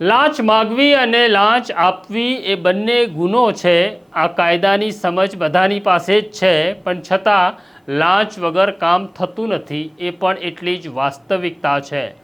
લાંચ માગવી અને લાંચ આપવી એ બંને ગુનો છે. આ કાયદાની સમજ બધાની પાસે જ છે, પણ છતાં લાંચ વગર કામ થતું નથી, એ પણ એટલી જ વાસ્તવિકતા છે.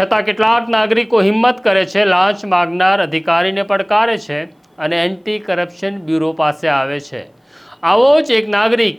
છતાં કેટલાક નાગરિકો હિંમત કરે છે, લાંચ માગનાર અધિકારીને પડકારે છે અને એન્ટી કરપ્શન બ્યુરો પાસે આવે છે. આવો જ એક નાગરિક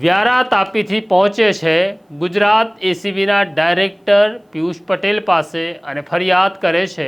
વ્યારા તાપીથી પહોંચે છે ગુજરાત એસીબીના ડાયરેક્ટર પિયુષ પટેલ પાસે અને ફરિયાદ કરે છે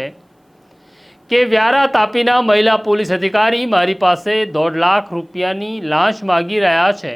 કે વ્યારા તાપીના મહિલા પોલીસ અધિકારી મારી પાસે દોઢ લાખ રૂપિયાની લાંચ માગી રહ્યા છે.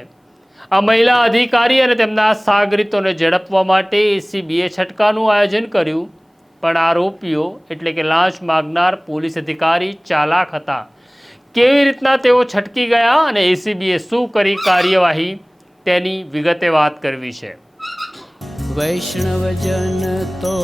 આ મહિલા અધિકારી અને તેમના સાગરીતોને ઝડપવા માટે એસીબીએ છટકાનું આયોજન કર્યું, પણ આરોપીઓ એટલે કે લાંચ માગનાર પોલીસ અધિકારી ચાલાક હતા. કેવી રીતના તેઓ છટકી ગયા અને એસીબીએ શું કરી કાર્યવાહી? તેની વિગતે વાત કરવી છે. વૈષ્ણવજન તો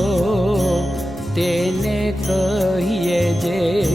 તેને કહીએ જે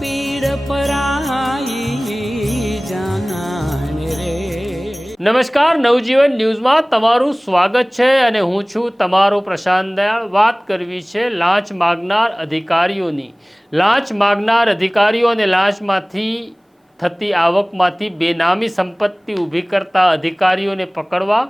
પીડ પરાઈ જાનાને રે. નમસ્કાર નવજીવન ન્યૂઝમાં તમારું સ્વાગત છે અને હું છું તમારો પ્રશાંત દયાળ. વાત કરવી છે લાંચ માગનાર અધિકારીઓની. લાંચ માગનાર અધિકારીઓ અને લાંચમાંથી થતી આવકમાંથી બેનામી સંપત્તિ ઊભી કરતા અધિકારીઓને પકડવા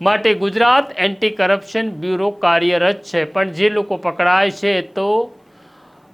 માટે ગુજરાત એન્ટી કરપ્શન બ્યુરો કાર્યરત છે. પણ જે લોકો પકડાય છે તો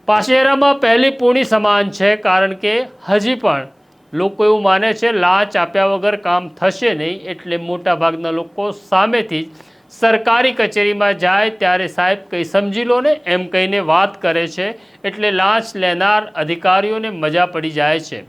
પાસેરામાં પહેલી પૂર્ણી સમાન છે, કારણ કે હજી પણ લોકો એવું માને છે, લાંચ આપ્યા વગર કામ થશે નહીં એટલે મોટાભાગના લોકો સામેથી સરકારી કચેરીમાં જાય ત્યારે સાહેબ કંઈ સમજી લો ને એમ કહીને વાત કરે છે, એટલે લાંચ લેનાર અધિકારીઓને મજા પડી જાય છે.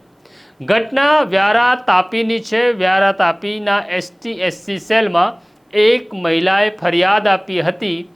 ઘટના વ્યારા તાપીની છે. વ્યારા તાપીના એસટી, એસસી સેલમાં એક મહિલાએ ફરિયાદ આપી હતી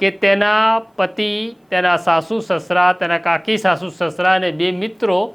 કે તેના પતિ, તેના સાસુ સસરા, તેના કાકી સાસુ સસરા અને બે મિત્રો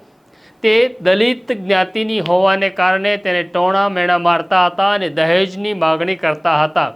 તે દલિત જ્ઞાતિની હોવાને કારણે તેને ટોણા મેણા મારતા હતા અને દહેજની માગણી કરતા હતા.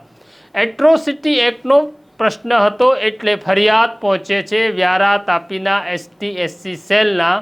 એટ્રોસિટી એક્ટનો પ્રશ્ન હતો એટલે ફરિયાદ પહોંચે છે. વ્યારા તાપીના એસટી, એસસી સેલના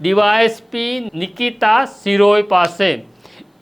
ડીવાયએસપી નિકિતા સિરોય પાસે.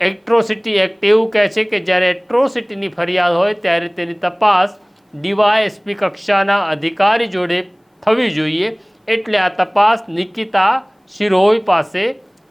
એક્ટ્રોસિટી એક્ટ એવું કહે છે કે જ્યારે એટ્રોસિટીની ફરિયાદ હોય ત્યારે તેની તપાસ ડીવાયએસપી કક્ષાના અધિકારી જોડે થવી જોઈએ એટલે આ તપાસ નિકિતા શિરોય પાસે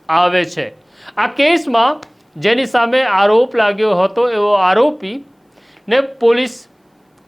આવે છે. આ કેસમાં જેની સામે આરોપ લાગ્યો હતો એવો આરોપીને પોલીસ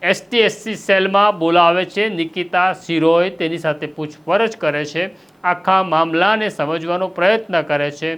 એસટી એસસી સેલમાં બોલાવે છે. નિકિતા સિરોય તેની સાથે પૂછપરછ કરે છે. આખા મામલાને સમજવાનો પ્રયત્ન કરે છે.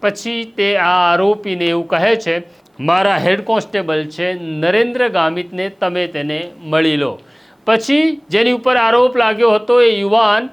પછી તે આ આરોપીને એવું કહે છે, મારા હેડ કોન્સ્ટેબલ છે, નરેન્દ્ર ગામિતને તમે તેને મળી લો. પછી જેની ઉપર આરોપ લાગ્યો હતો એ યુવાન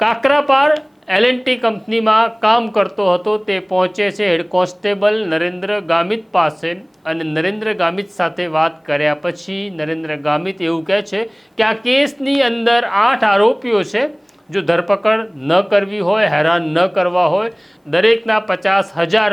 કાકરાપાર એલએનટી કંપનીમાં કામ કરતો હતો, તે પહોંચે છે હેડ કોન્સ્ટેબલ નરેન્દ્ર ગામિત પાસે અને નરેન્દ્ર ગામિત સાથે વાત કર્યા પછી નરેન્દ્ર ગામિત એવું કહે છે કે આ કેસની અંદર આઠ આરોપીઓ છે, જો ધરપકડ ન કરવી હોય, હેરાન ન કરવા હોય, દરેકના પચાસ હજાર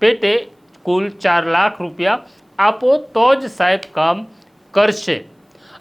પેટે કુલ ચાર લાખ રૂપિયા આપો તો જ સાહેબ કામ કરશે.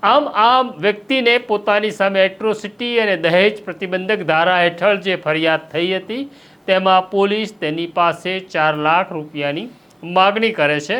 આમ આમ વ્યક્તિને પોતાની સામે એટ્રોસિટી અને દહેજ પ્રતિબંધક ધારા હેઠળ જે ફરિયાદ થઈ હતી, તેમાં પોલીસ તેની પાસે ચાર લાખ રૂપિયાની માગણી કરે છે.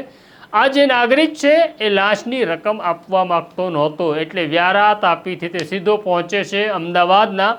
આ જે નાગરિક છે, એ લાંચની રકમ આપવા માગતો નહોતો, એટલે વ્યારા તાપીથી તે સીધો પહોંચે છે અમદાવાદના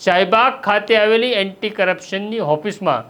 શાહીબાગ ખાતે આવેલી એન્ટી કરપ્શનની ઓફિસમાં,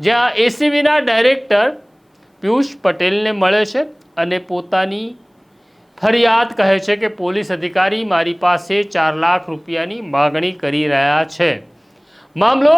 જ્યાં એસીબીના ડાયરેક્ટર પિયુષ પટેલને મળે છે અને પોતાની ફરિયાદ કહે છે કે પોલીસ અધિકારી મારી પાસે ચાર લાખ રૂપિયાની માગણી કરી રહ્યા છે. મામલો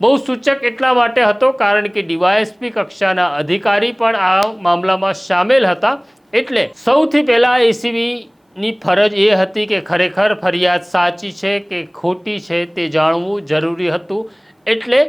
બહુ સૂચક એટલા માટે હતો કારણ કે ડીવાયએસપી કક્ષાના અધિકારી પણ આ મામલામાં સામેલ હતા. એટલે સૌથી પહેલાં એસીબીની ફરજ એ હતી કે ખરેખર ફરિયાદ સાચી છે કે ખોટી છે તે જાણવું જરૂરી હતું. એટલે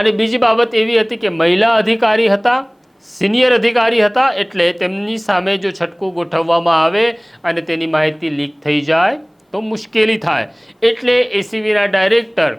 અને બીજી બાબત એવી હતી કે મહિલા અધિકારી હતા. સિનિયર અધિકારી હતા એટલે તેમની સામે જો છટકું ગોઠવવામાં આવે અને તેની માહિતી લીક થઈ જાય તો મુશ્કેલી થાય. એટલે એસીબીના ડાયરેક્ટર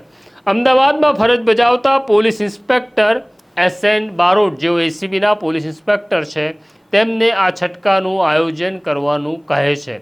અમદાવાદમાં ફરજ બજાવતા police inspector S N Barot, જેઓ એસીબીના પોલીસ ઇન્સ્પેક્ટર છે, તેમને આ છટકાનું આયોજન કરવાનું કહે છે.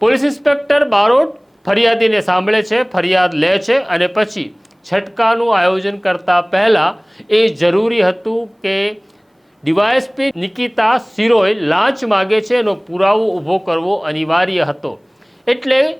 પોલીસ ઇન્સ્પેક્ટર બારોટ ફરિયાદીને સાંભળે છે, ફરિયાદ લે છે અને પછી છટકાનું આયોજન કરતાં પહેલાં એ જરૂરી હતું કે ડીવાયએસપી નિકિતા સિરોય લાંચ માગે છે, એનો પુરાવો ઊભો કરવો અનિવાર્ય હતો. એટલે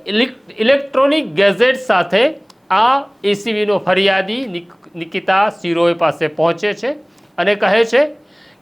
ઇલેક્ટ્રોનિક ગેઝેટ સાથે આ એસીબીનો ફરિયાદી નિક- નિકિતા સિરોય પાસે પહોંચે છે અને કહે છે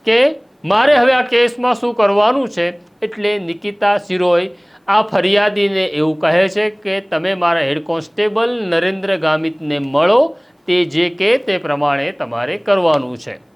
કે, મારે હવે આ કેસમાં શું કરવાનું છે? એટલે નિકિતા સિરોય આ ફરિયાદીને એવું કહે છે કે, તમે મારા હેડ કોન્સ્ટેબલ નરેન્દ્ર ગામિતને મળો, તે જે કે તે પ્રમાણે તમારે કરવાનું છે.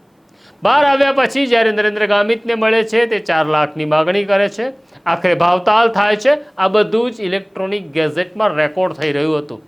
બહાર આવ્યા પછી જ્યારે નરેન્દ્ર ગામિતને મળે છે, તે ચાર લાખની માગણી કરે છે. આખરે ભાવતાલ થાય છે. આ બધું જ ઇલેક્ટ્રોનિક ગેઝેટમાં રેકોર્ડ થઈ રહ્યું હતું.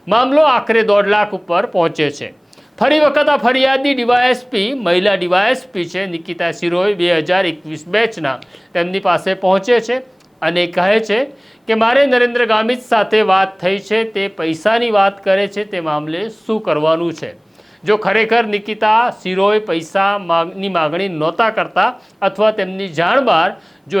મામલો આખરે દોઢ લાખ ઉપર પહોંચે છે. ફરી વખત આ ફરિયાદી ડીવાયએસપી, મહિલા ડીવાયએસપી છે. નિકિતા સિરોય બે હજાર એકવીસ બેચના તેમની પાસે પહોંચે છે અને કહે છે કે મારે નરેન્દ્ર ગામિત સાથે વાત થઈ છે, તે પૈસાની વાત કરે છે, તે મામલે શું કરવાનું છે? જો ખરેખર નિકિતા શિરોએ પૈસા માગની માગણી નહોતા કરતા અથવા તેમની જાણ બહાર જો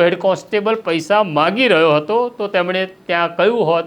હેડ કોન્સ્ટેબલ પૈસા માગી રહ્યો હતો, તો તેમણે ત્યાં કહ્યું હોત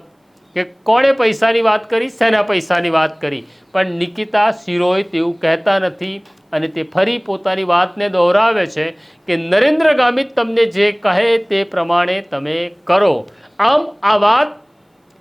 કે કોણે પૈસાની વાત કરી, શેના પૈસાની વાત કરી? પણ નિકિતા શિરોય તેવું કહેતા નથી અને તે ફરી પોતાની વાતને દોહરાવે છે કે નરેન્દ્ર ગામિત તમને જે કહે તે પ્રમાણે તમે કરો. આમ આ વાત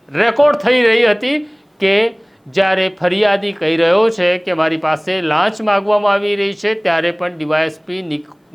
રેકોર્ડ થઈ રહી હતી કે જ્યારે ફરિયાદી કહી રહ્યો છે કે મારી પાસે લાંચ માગવામાં આવી રહી છે, ત્યારે પણ ડીવાયએસપી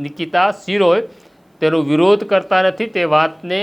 નિકિતા સિરોય તેનો વિરોધ કરતા નથી. તે વાતને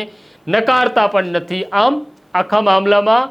નકારતા પણ નથી. આમ, આખા મામલામાં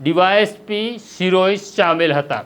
ડીવાયએસપી સિરોય સામેલ હતા.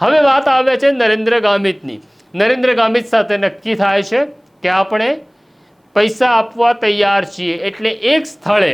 હવે વાત આવે છે નરેન્દ્ર ગામિતની. નરેન્દ્ર ગામિત સાથે નક્કી થાય છે કે આપણે પૈસા આપવા તૈયાર છીએ. એટલે એક સ્થળે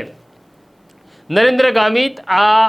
નરેન્દ્ર ગામિત આ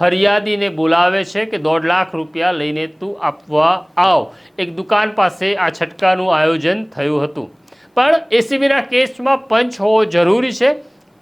ફરિયાદીને બોલાવે છે કે દોઢ લાખ રૂપિયા લઈને તું આપવા આવ. એક દુકાન પાસે આ છટકાનું આયોજન થયું હતું. પણ એસીબીના કેસમાં પંચ હોવો જરૂરી છે.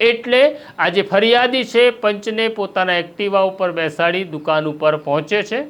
એટલે આજે ફરિયાદી છે, પંચને પોતાના એક્ટિવા ઉપર બેસાડી દુકાન ઉપર પહોંચે છે.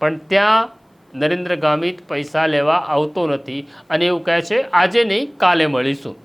પણ ત્યાં નરેન્દ્ર ગામિત પૈસા લેવા આવતો નથી અને એવું કહે છે, આજે નહીં, કાલે મળીશું.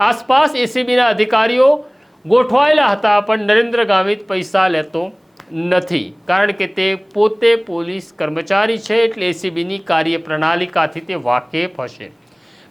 આસપાસ એસીબીના અધિકારીઓ ગોઠવાયેલા હતા, પણ નરેન્દ્ર ગામિત પૈસા લેતો નથી. કારણ કે તે પોતે પોલીસ કર્મચારી છે એટલે એસીબીની કાર્યપ્રણાલિકાથી તે વાકેફ હશે.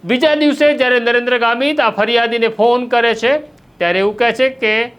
બીજા દિવસે જ્યારે નરેન્દ્ર ગામિત આ ફરિયાદીને ફોન કરે છે, ત્યારે એવું કહે છે કે,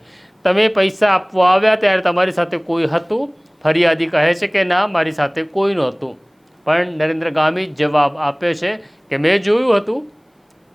તમે પૈસા આપવા આવ્યા ત્યારે તમારી સાથે કોઈ હતું? ફરિયાદી કહે છે કે, ના, મારી સાથે કોઈ નહોતું. પણ નરેન્દ્ર ગામિત જવાબ આપે છે કે, મેં જોયું હતું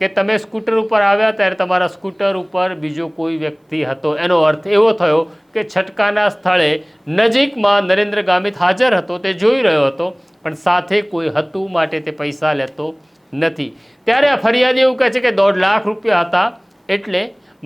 કે તમે સ્કૂટર ઉપર આવ્યા ત્યારે તમારા સ્કૂટર ઉપર બીજો કોઈ વ્યક્તિ હતો. એનો અર્થ એવો થયો કે છટકાના સ્થળે નજીકમાં નરેન્દ્ર ગામિત હાજર હતો, તે જોઈ રહ્યો હતો, પણ સાથે કોઈ હતું માટે તે પૈસા લેતો નથી. ત્યારે આ ફરિયાદી એવું કહે છે કે દોઢ લાખ રૂપિયા હતા એટલે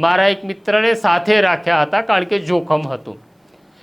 મારા એક મિત્રને સાથે રાખ્યા હતા કારણ કે જોખમ હતું.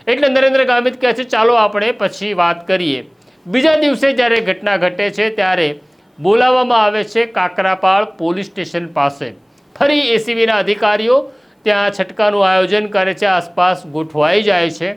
એટલે નરેન્દ્ર ગામિત કહે છે, ચાલો આપણે પછી વાત કરીએ. બીજા દિવસે જ્યારે ઘટના ઘટે છે ત્યારે બોલાવવામાં આવે છે કાકરાપાળ પોલીસ સ્ટેશન પાસે. ફરી એસીબીના અધિકારીઓ ત્યાં છટકાનું આયોજન કરે છે, આસપાસ ગોઠવાઈ જાય છે.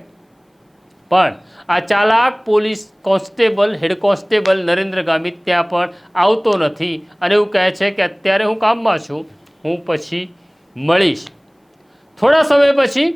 પણ આ ચાલાક police constable, head constable Narendra Gamit ત્યાં પણ આવતો નથી અને એવું કહે છે કે અત્યારે હું કામમાં છું, હું પછી મળીશ. થોડા સમય પછી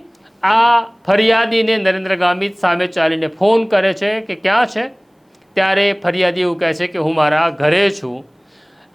આ ફરિયાદીને નરેન્દ્ર ગામિત સામે ચાલીને ફોન કરે છે કે ક્યાં છે? ત્યારે ફરિયાદી એવું કહે છે કે હું મારા ઘરે છું.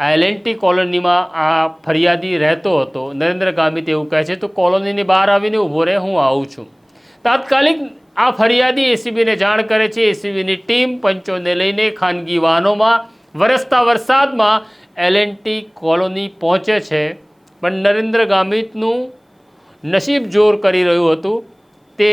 આ એલએનટી કોલોનીમાં આ ફરિયાદી રહેતો હતો. નરેન્દ્ર ગામિત એવું કહે છે, તો કોલોનીની બહાર આવીને ઊભો રહે, હું આવું છું. તાત્કાલિક આ ફરિયાદી એસીબીને જાણ કરે છે. એસીબીની ટીમ પંચોને લઈને ખાનગી વાહનોમાં વરસતા વરસાદમાં એલએનટી કોલોની પહોંચે છે. પણ નરેન્દ્ર ગામિતનું નસીબ જોર કરી રહ્યું હતું. તે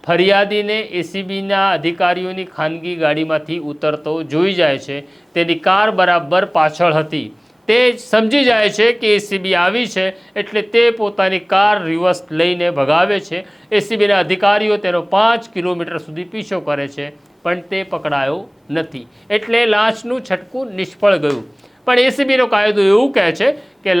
ફરિયાદીને એસીબીના અધિકારીઓની ખાનગી ગાડીમાંથી ઉતરતો જોઈ જાય છે. તેની કાર બરાબર પાછળ હતી. તે સમજી જાય છે કે એસીબી આવી છે એટલે તે પોતાની કાર રિવર્સ લઈને ભગાવે છે. એસીબીના અધિકારીઓ તેનો પાંચ કિલોમીટર સુધી પીછો કરે છે, પણ તે પકડાયો નથી. એટલે લાંચનું છટકું નિષ્ફળ ગયું. પણ એસીબીનો કાયદો એવું કહે છે કે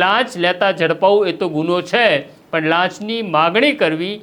લાંચ લેતા ઝડપાવું એ તો ગુનો છે, પણ લાંચની માગણી કરવી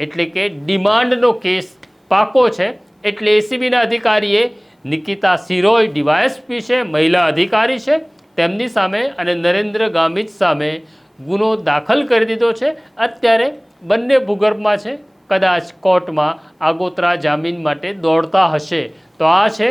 એટલે કે ડિમાન્ડનો કેસ પાકો છે એટલે એસીબીના અધિકારીએ નિકિતા સિરોય ડીવાયએસપી છે, મહિલા અધિકારી છે, તેમની સામે અને નરેન્દ્ર ગામિત સામે ગુનો દાખલ કરી દીધો છે. અત્યારે બંને ભૂગર્ભમાં છે. કદાચ કોર્ટમાં આગોતરા જામીન માટે દોડતા હશે. તો આ છે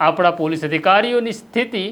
આપણા પોલીસ અધિકારીઓની સ્થિતિ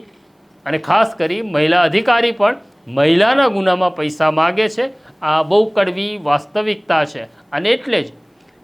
અને ખાસ કરી મહિલા અધિકારી પણ મહિલાના ગુનામાં પૈસા માગે છે. આ બહુ કડવી વાસ્તવિકતા છે. અને એટલે જ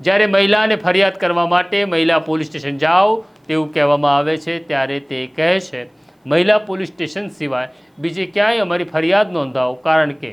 જ્યારે મહિલાને ફરિયાદ કરવા માટે મહિલા પોલીસ સ્ટેશન જાઓ તેવું કહેવામાં આવે છે, ત્યારે તે કહે છે, મહિલા પોલીસ સ્ટેશન સિવાય બીજે ક્યાંય અમારી ફરિયાદ નોંધાવો, કારણ કે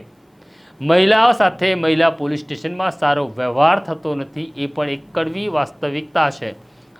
મહિલાઓ સાથે મહિલા પોલીસ સ્ટેશનમાં સારો વ્યવહાર થતો નથી, એ પણ એક કડવી વાસ્તવિકતા છે.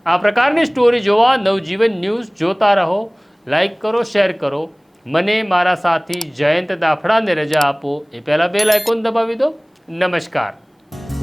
આ પ્રકારની સ્ટોરી જોવા નવજીવન ન્યૂઝ જોતા રહો, લાઈક કરો, શેર કરો. મને, મારા સાથી જયંત દાફડાને રજા આપો, એ પહેલાં બે લાઇકોન દબાવી દો. નમસ્કાર.